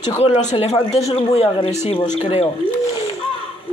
Chicos, los elefantes son muy agresivos, creo.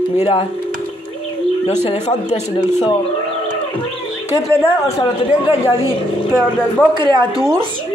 Mirad. Los elefantes en el zoo. Qué pena, o sea, lo tenían que añadir. Pero en el Mo Creatures.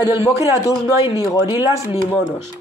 en el Mo Creatures no hay ni gorilas ni monos.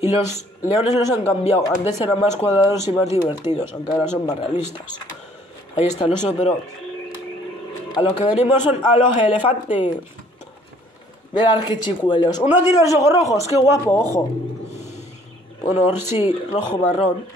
Y los leones los han cambiado. Antes eran más cuadrados y más divertidos, aunque ahora son más realistas. Ahí está el oso, pero. A lo que venimos son a los elefantes. Mirad qué chicuelos. Uno tiene los ojos rojos, qué guapo, ojo. Bueno, sí, rojo marrón.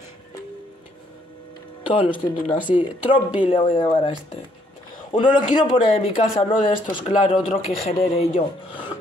Todos los tienen así. Trompi le voy a llevar a este. Uno lo quiero poner en mi casa, no de estos, claro, otro que genere yo.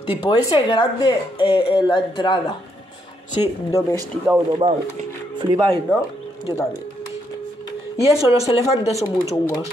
Tipo ese grande eh, en la entrada. Sí, domesticado nomás. Flipáis, ¿no? Yo también. Y eso, los elefantes son muy chungos.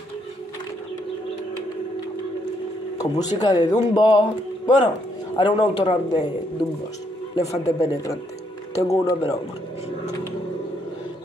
Con música de Dumbo. Bueno, haré un autorap de Dumbos. Elefante penetrante. Tengo uno, pero vamos.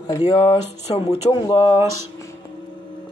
Adiós, son muy chungos.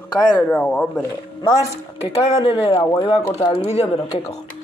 Caen en el agua, hombre. Más que caigan en el agua. Iba a cortar el vídeo, pero qué cojones.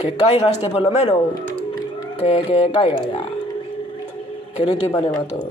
Que caiga este por lo menos. Que, que caiga ya. Que no te panema todo.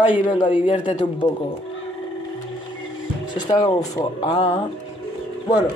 Ay, venga, diviértete un poco. Se está como. Ah. Bueno,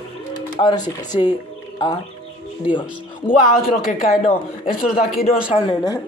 ahora sí que sí. Adiós. ¡Guau! Otro que cae, no. Estos de aquí no salen, ¿eh?